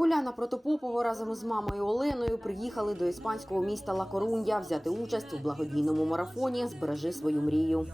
Уляна Протопопова разом з мамою Оленою приїхали до іспанського міста Ла Корунья взяти участь у благодійному марафоні Збережи свою мрію.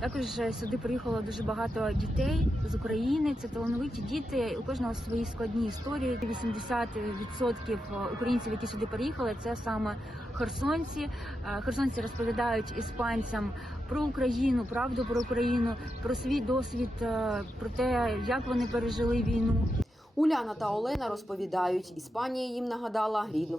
Також е, сюди приїхало дуже багато дітей з України. Це талановиті діти. У кожного свої складні історії. 80% українців, які сюди приїхали, це саме херсонці. Е, Херсонці розповідають іспанцям про Україну, правду про Україну, про свій досвід, е, про те, як вони пережили війну. Уляна та Олена розповідають, Іспанія їм нагадала рідну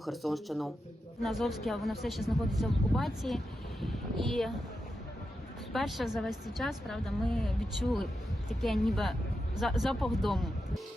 Херсонщину. На Азовське воно все ще знаходиться в окупації. І вперше за весь цей час, правда, ми відчули таке ніби запах дому.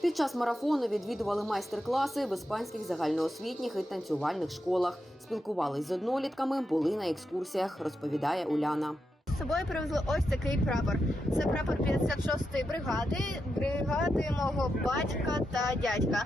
Під час марафону відвідували майстер-класи в іспанських загальноосвітніх і танцювальних школах. Спілкувались з однолітками, були на екскурсіях, розповідає Уляна. З собою привезли ось такий прапор. Це прапор 56-ї бригади, бригади мого батька та дядька.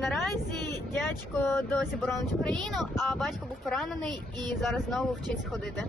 Наразі дядько досі боронить Україну, а батько був поранений і зараз знову вчиться ходити.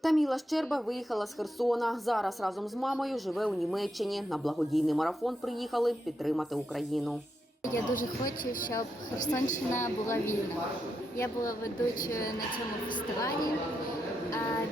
Таміла Щерба виїхала з Херсона. Зараз разом з мамою живе у Німеччині. На благодійний марафон приїхали підтримати Україну. Я дуже хочу, щоб Херсонщина була вільна. Я була ведучою на цьому фестивалі.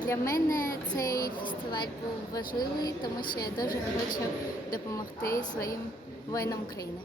Для мене цей фестиваль був важливий, тому що я дуже хочу допомогти своїм воїнам України.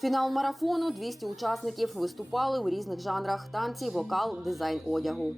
Фінал марафону 200 учасників виступали у різних жанрах: танці, вокал, дизайн одягу.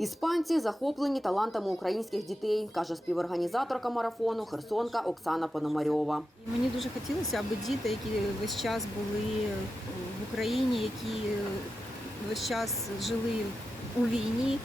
Іспанці захоплені талантами українських дітей, каже співорганізаторка марафону Херсонка Оксана Пономарьова. Мені дуже хотілося, аби діти, які весь час були в Україні, які весь час жили у війні,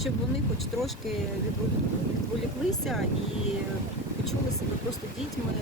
щоб вони хоч трошки відволі- відволіклися і почули себе просто дітьми,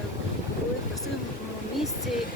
в красивому місці.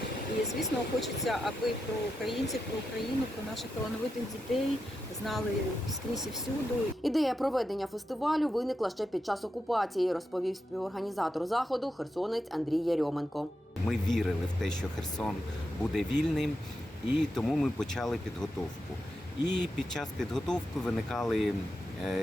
І звісно, хочеться, аби про українців, про Україну, про наших талановитих дітей знали скрізь і всюду. Ідея проведення фестивалю виникла ще під час окупації, розповів співорганізатор заходу херсонець Андрій Ярьоменко. Ми вірили в те, що Херсон буде вільним, і тому ми почали підготовку. І під час підготовки виникали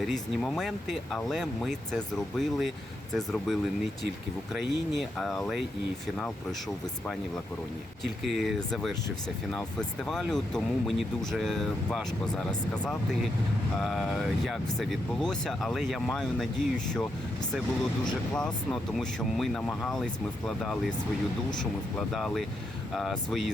різні моменти, але ми це зробили. Це зробили не тільки в Україні, але і фінал пройшов в Іспанії в Лакороні. Тільки завершився фінал фестивалю, тому мені дуже важко зараз сказати, е, як все відбулося. Але я маю надію, що все було дуже класно, тому що ми намагались, ми вкладали свою душу, ми вкладали е, свої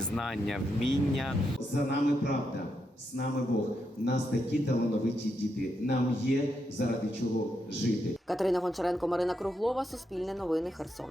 знання, вміння. За нами правда, з нами Бог. Нас такі талановиті діти. Нам є заради чого жити. Катерина Гончаренко, Марина Круглова, Суспільне новини, Херсон.